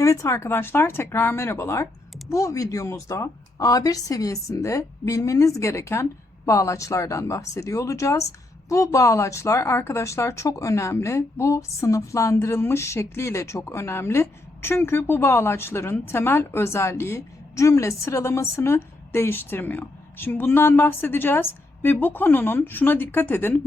Evet arkadaşlar tekrar merhabalar. Bu videomuzda A1 seviyesinde bilmeniz gereken bağlaçlardan bahsediyor olacağız. Bu bağlaçlar arkadaşlar çok önemli. Bu sınıflandırılmış şekliyle çok önemli. Çünkü bu bağlaçların temel özelliği cümle sıralamasını değiştirmiyor. Şimdi bundan bahsedeceğiz ve bu konunun şuna dikkat edin.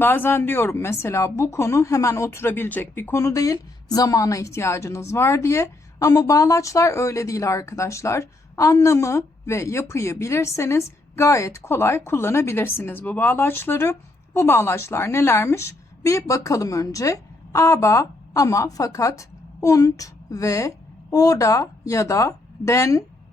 Bazen diyorum mesela bu konu hemen oturabilecek bir konu değil. Zamana ihtiyacınız var diye. Ama bağlaçlar öyle değil arkadaşlar. Anlamı ve yapıyı bilirseniz gayet kolay kullanabilirsiniz bu bağlaçları. Bu bağlaçlar nelermiş? Bir bakalım önce. Aber, ama, fakat, und ve, oder ya da, den,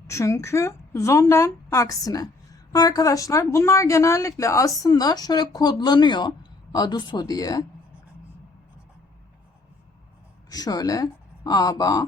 çünkü, sondern, aksine. Arkadaşlar bunlar genellikle aslında şöyle kodlanıyor. Aduso diye. Şöyle. Aber,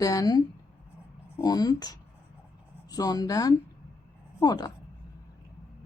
den und sondern oder.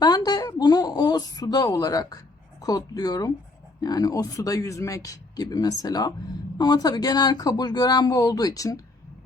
Ben de bunu o suda olarak kodluyorum. Yani o suda yüzmek gibi mesela. Ama tabii genel kabul gören bu olduğu için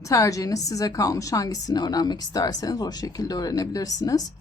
tercihiniz size kalmış. Hangisini öğrenmek isterseniz o şekilde öğrenebilirsiniz.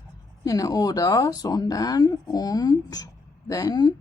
Yine oder, sondern und den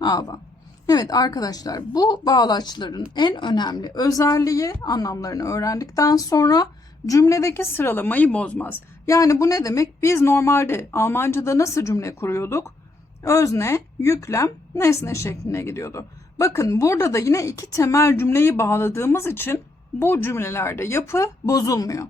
aber. Evet arkadaşlar bu bağlaçların en önemli özelliği anlamlarını öğrendikten sonra cümledeki sıralamayı bozmaz. Yani bu ne demek? Biz normalde Almanca'da nasıl cümle kuruyorduk? Özne, yüklem, nesne şekline gidiyordu. Bakın burada da yine iki temel cümleyi bağladığımız için bu cümlelerde yapı bozulmuyor.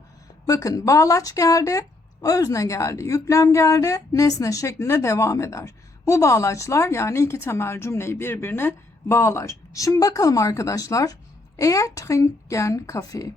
Bakın bağlaç geldi, özne geldi, yüklem geldi, nesne şeklinde devam eder. Bu bağlaçlar yani iki temel cümleyi birbirine bağlar. Şimdi bakalım arkadaşlar. Eğer trinkt gern Kaffee.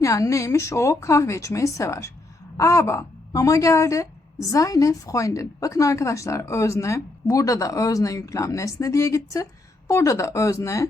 Yani neymiş o? Kahve içmeyi sever. Aber ama geldi. Seine Freundin. Bakın arkadaşlar özne. Burada da özne yüklem nesne diye gitti. Burada da özne.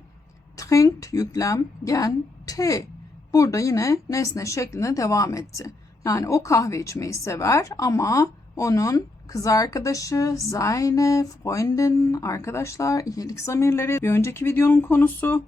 Trinkt yüklem gern Tee. Burada yine nesne şeklinde devam etti. Yani o kahve içmeyi sever ama onun kız arkadaşı, seine Freundin, arkadaşlar, iyilik zamirleri. Bir önceki videonun konusu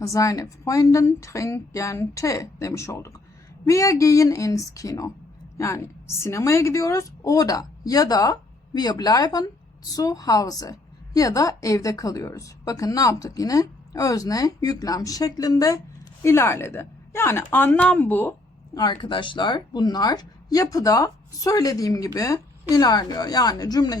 seine Freundin trinkt gern Tee demiş olduk. Wir gehen ins Kino. Yani sinemaya gidiyoruz. O da ya da wir bleiben zu Hause. Ya da evde kalıyoruz. Bakın ne yaptık yine? Özne, yüklem şeklinde ilerledi. Yani anlam bu arkadaşlar bunlar. Yapıda söylediğim gibi ilerliyor. Yani cümle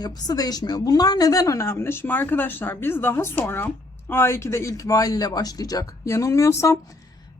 yapısı değişmiyor. Bunlar neden önemli? Şimdi arkadaşlar biz daha sonra A2'de ilk while ile başlayacak. Yanılmıyorsam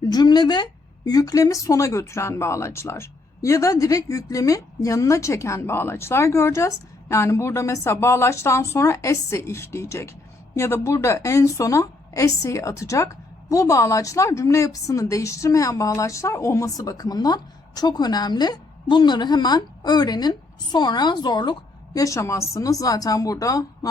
cümlede yüklemi sona götüren bağlaçlar ya da direkt yüklemi yanına çeken bağlaçlar göreceğiz. Yani burada mesela bağlaçtan sonra esse işleyecek ya da burada en sona esse'yi atacak. Bu bağlaçlar cümle yapısını değiştirmeyen bağlaçlar olması bakımından çok önemli. Bunları hemen öğrenin. Sonra zorluk yaşamazsınız. Zaten burada ne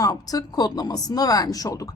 yaptık? Kodlamasını da vermiş olduk.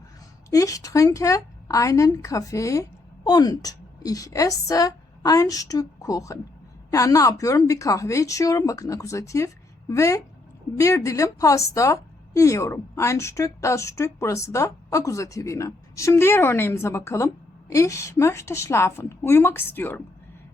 Ich trinke einen Kaffee und ich esse ein Stück Kuchen. Yani ne yapıyorum? Bir kahve içiyorum. Bakın akuzatif. Ve bir dilim pasta yiyorum. Ein Stück, das Stück. Burası da akuzatif yine. Şimdi diğer örneğimize bakalım. Ich möchte schlafen. Uyumak istiyorum.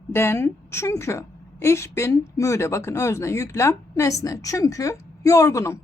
Den, çünkü. Ich bin müde. Bakın özne, yüklem, nesne. Çünkü yorgunum.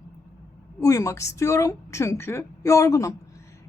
Uyumak istiyorum çünkü yorgunum.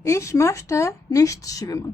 Ich möchte nicht schwimmen.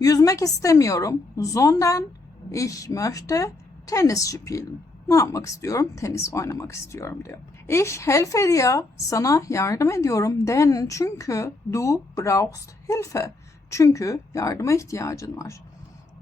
Yüzmek istemiyorum. Sondern ich möchte Tennis spielen. Ne yapmak istiyorum? Tenis oynamak istiyorum diyor. Ich helfe dir. Sana yardım ediyorum. Denn çünkü du brauchst Hilfe. Çünkü yardıma ihtiyacın var.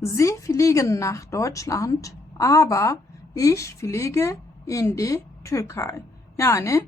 Sie fliegen nach Deutschland, aber ich fliege in die Türkei. Yani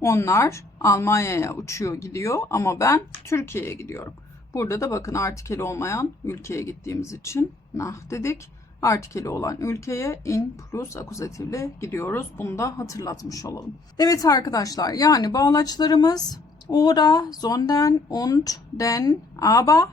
onlar Almanya'ya uçuyor gidiyor ama ben Türkiye'ye gidiyorum. Burada da bakın artikeli olmayan ülkeye gittiğimiz için nah dedik. Artikeli olan ülkeye in plus akuzatifle gidiyoruz. Bunu da hatırlatmış olalım. Evet arkadaşlar yani bağlaçlarımız oder, sondern, und, den, aber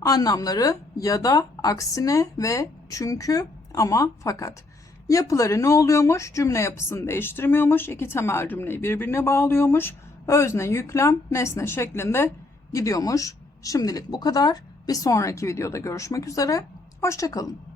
anlamları ya da aksine ve çünkü ama fakat. Yapıları ne oluyormuş? Cümle yapısını değiştirmiyormuş. İki temel cümleyi birbirine bağlıyormuş. Özne, yüklem, nesne şeklinde gidiyormuş. Şimdilik bu kadar. Bir sonraki videoda görüşmek üzere. Hoşçakalın.